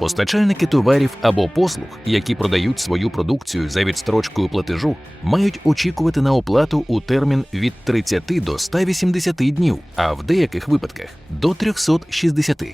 Постачальники товарів або послуг, які продають свою продукцію за відстрочкою платежу, мають очікувати на оплату у термін від 30 до 180 днів, а в деяких випадках до 360.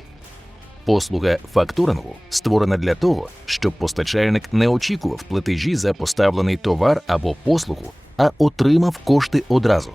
Послуга факторингу створена для того, щоб постачальник не очікував платежі за поставлений товар або послугу, а отримав кошти одразу.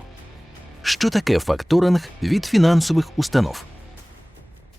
Що таке факторинг від фінансових установ?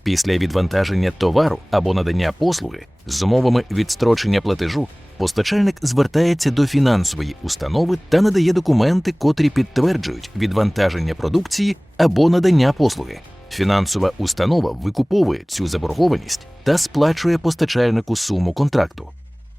Після відвантаження товару або надання послуги з умовами відстрочення платежу постачальник звертається до фінансової установи та надає документи, котрі підтверджують відвантаження продукції або надання послуги. Фінансова установа викуповує цю заборгованість та сплачує постачальнику суму контракту.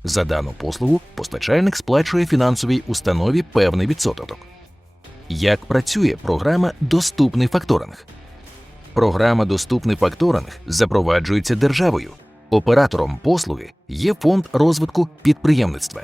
За дану послугу постачальник сплачує фінансовій установі певний відсоток. Як працює програма Доступний факторинг? Програма Доступний факторинг запроваджується державою. Оператором послуги є фонд розвитку підприємництва.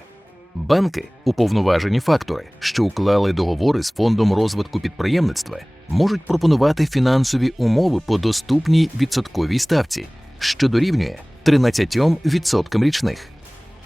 Банки, уповноважені фактори, що уклали договори з фондом розвитку підприємництва, можуть пропонувати фінансові умови по доступній відсотковій ставці, що дорівнює 13% річних.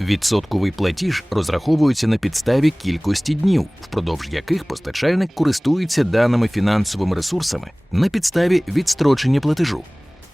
Відсотковий платіж розраховується на підставі кількості днів, впродовж яких постачальник користується даними фінансовими ресурсами на підставі відстрочення платежу.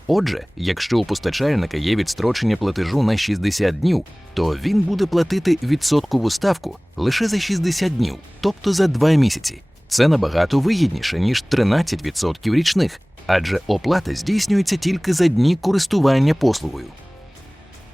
Отже, якщо у постачальника є відстрочення платежу на 60 днів, то він буде платити відсоткову ставку лише за 60 днів, тобто за 2 місяці. Це набагато вигідніше, ніж 13% річних, адже оплата здійснюється тільки за дні користування послугою.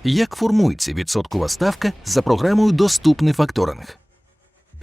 Як формується відсоткова ставка за програмою Доступний факторинг?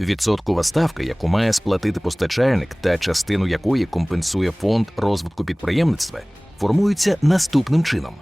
Відсоткова ставка, яку має сплатити постачальник та частину якої компенсує фонд розвитку підприємництва, формується наступним чином: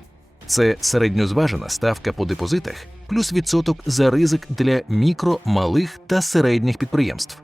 це середньозважена ставка по депозитах плюс відсоток за ризик для мікро, малих та середніх підприємств.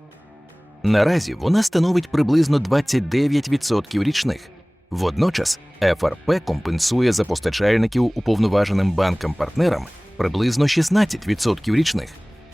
Наразі вона становить приблизно 29% річних. Водночас ФРП компенсує за постачальників уповноваженим банкам-партнерам приблизно 16% річних.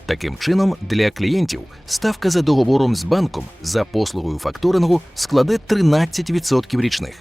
Таким чином, для клієнтів ставка за договором з банком за послугою факторингу складе 13% річних.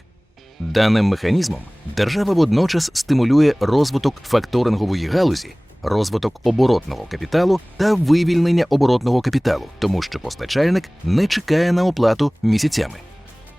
Даним механізмом держава водночас стимулює розвиток факторингової галузі, розвиток оборотного капіталу та вивільнення оборотного капіталу, тому що постачальник не чекає на оплату місяцями.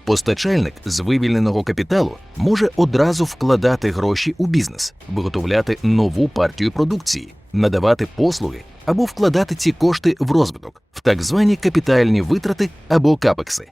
Постачальник з вивільненого капіталу може одразу вкладати гроші у бізнес, виготовляти нову партію продукції, надавати послуги або вкладати ці кошти в розвиток, в так звані капітальні витрати або капекси.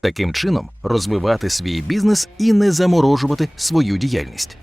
Таким чином розвивати свій бізнес і не заморожувати свою діяльність.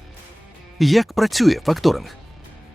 Як працює факторинг?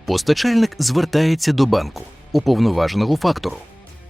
Постачальник звертається до банку, уповноваженого фактору,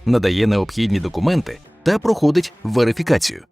надає необхідні документи та проходить верифікацію.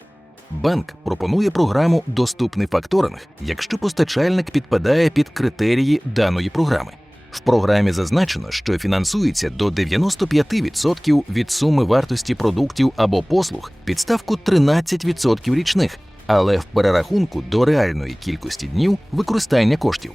Банк пропонує програму Доступний факторинг, якщо постачальник підпадає під критерії даної програми. В програмі зазначено, що фінансується до 95% від суми вартості продуктів або послуг під ставку 13% річних, але в перерахунку до реальної кількості днів використання коштів.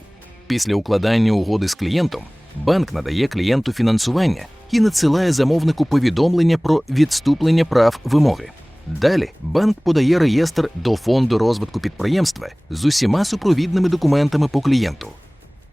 Після укладання угоди з клієнтом банк надає клієнту фінансування і надсилає замовнику повідомлення про відступлення прав вимоги. Далі банк подає реєстр до фонду розвитку підприємства з усіма супровідними документами по клієнту.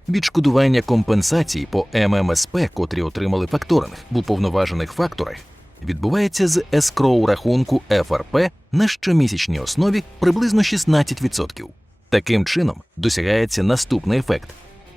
Відшкодування компенсацій по ММСП, котрі отримали факторинг в уповноважених факторах, відбувається з ескроу рахунку ФРП на щомісячній основі приблизно 16%. Таким чином досягається наступний ефект: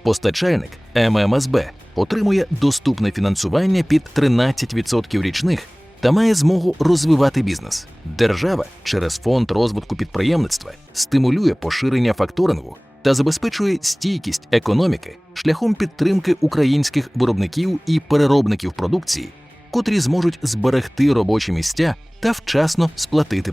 постачальник ММСБ отримує доступне фінансування під 13% річних та має змогу розвивати бізнес. Держава через фонд розвитку підприємництва стимулює поширення факторингу та забезпечує стійкість економіки шляхом підтримки українських виробників і переробників продукції, котрі зможуть зберегти робочі місця та вчасно сплатити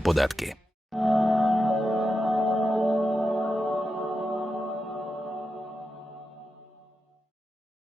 податки.